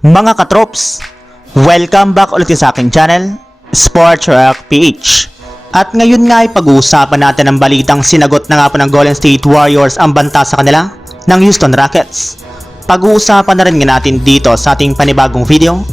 Mga katrops, welcome back ulit sa aking channel, Sports Rock PH. At ngayon nga ay pag-uusapan natin ang balitang sinagot na nga po ng Golden State Warriors ang banta sa kanila ng Houston Rockets. Pag-uusapan na rin nga natin dito sa ating panibagong video,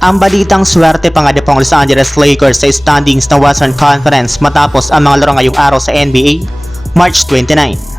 ang balitang swerte pa nga po ang Los Angeles Lakers sa standings ng Western Conference matapos ang mga laro ngayong araw sa NBA, March 29.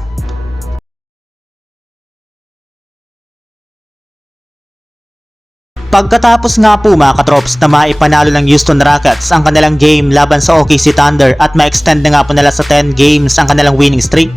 Pagkatapos nga po mga katrops na maipanalo ng Houston Rockets ang kanilang game laban sa OKC Thunder at ma-extend na nga po nila sa 10 games ang kanilang winning streak,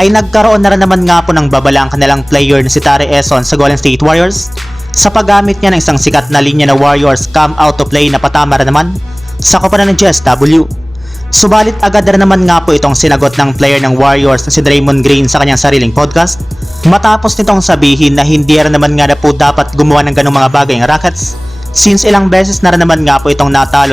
ay nagkaroon na rin naman nga po ng babala ang kanilang player na si Tari Eson sa Golden State Warriors sa paggamit niya ng isang sikat na linya na Warriors come out to play na patama rin naman sa koponan ng GSW. Subalit agad na naman nga po itong sinagot ng player ng Warriors na si Draymond Green sa kanyang sariling podcast matapos nitong sabihin na hindi rin naman nga na po dapat gumawa ng ganong mga bagay ng Rockets since ilang beses na rin naman nga po itong natalo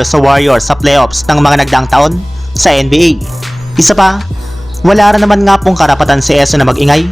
sa Warriors sa playoffs ng mga nagdaang taon sa NBA. Isa pa, wala rin naman nga pong karapatan si Eso na magingay.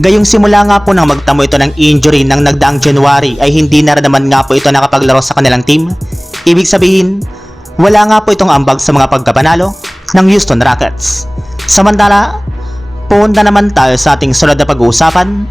Gayong simula nga po nang magtamo ito ng injury ng nagdaang January ay hindi na naman nga po ito nakapaglaro sa kanilang team. Ibig sabihin, wala nga po itong ambag sa mga pagkapanalo ng Houston Rockets. Samantala, punta naman tayo sa ating sunod na pag-uusapan.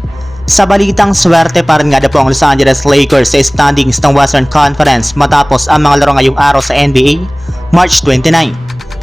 Sa balitang swerte pa nga na po ang Los Angeles Lakers sa standings ng Western Conference matapos ang mga laro ngayong araw sa NBA, March 29.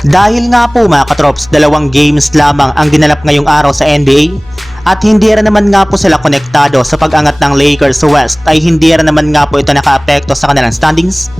Dahil nga po mga katrops, dalawang games lamang ang dinalap ngayong araw sa NBA at hindi rin naman nga po sila konektado sa pag-angat ng Lakers sa West ay hindi rin naman nga po ito nakaapekto sa kanilang standings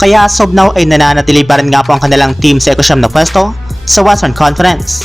kaya as of now ay nananatili pa rin nga po ang kanilang team sa ikasyam na pwesto sa Western Conference.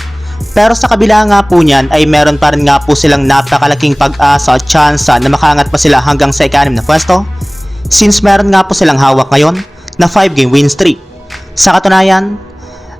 Pero sa kabila nga po niyan ay meron pa rin nga po silang napakalaking pag-asa at tsansa na makaangat pa sila hanggang sa ikanim na pwesto since meron nga po silang hawak ngayon na 5 game win streak. Sa katunayan,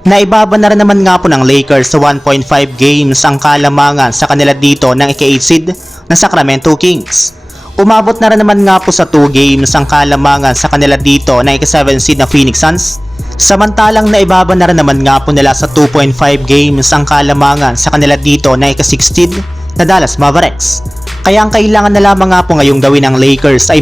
Naibaba na rin naman nga po ng Lakers sa 1.5 games ang kalamangan sa kanila dito ng ika-8 seed na Sacramento Kings. Umabot na rin naman nga po sa 2 games ang kalamangan sa kanila dito ng ika-7 seed na Phoenix Suns. Samantalang naibaba na rin naman nga po nila sa 2.5 games ang kalamangan sa kanila dito ng ika-6 seed na Dallas Mavericks. Kaya ang kailangan na lamang nga po ngayong gawin ng Lakers ay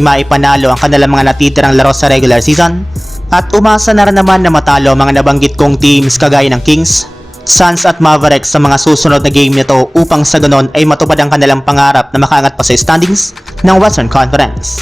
maipanalo ang kanilang mga natitirang laro sa regular season at umasa na rin naman na matalo ang mga nabanggit kong teams kagaya ng Kings, Suns at Mavericks sa mga susunod na game nito upang sa ganon ay matupad ang kanilang pangarap na makaangat pa sa standings ng Western Conference.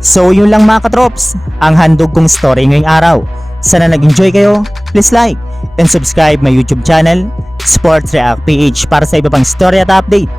So yun lang mga katrops, ang handog kong story ngayong araw. Sana nag-enjoy kayo, please like and subscribe my YouTube channel, Sports React PH para sa iba pang story at update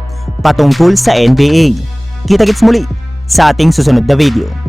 patungkol sa NBA. Kita-kits muli sa ating susunod na video.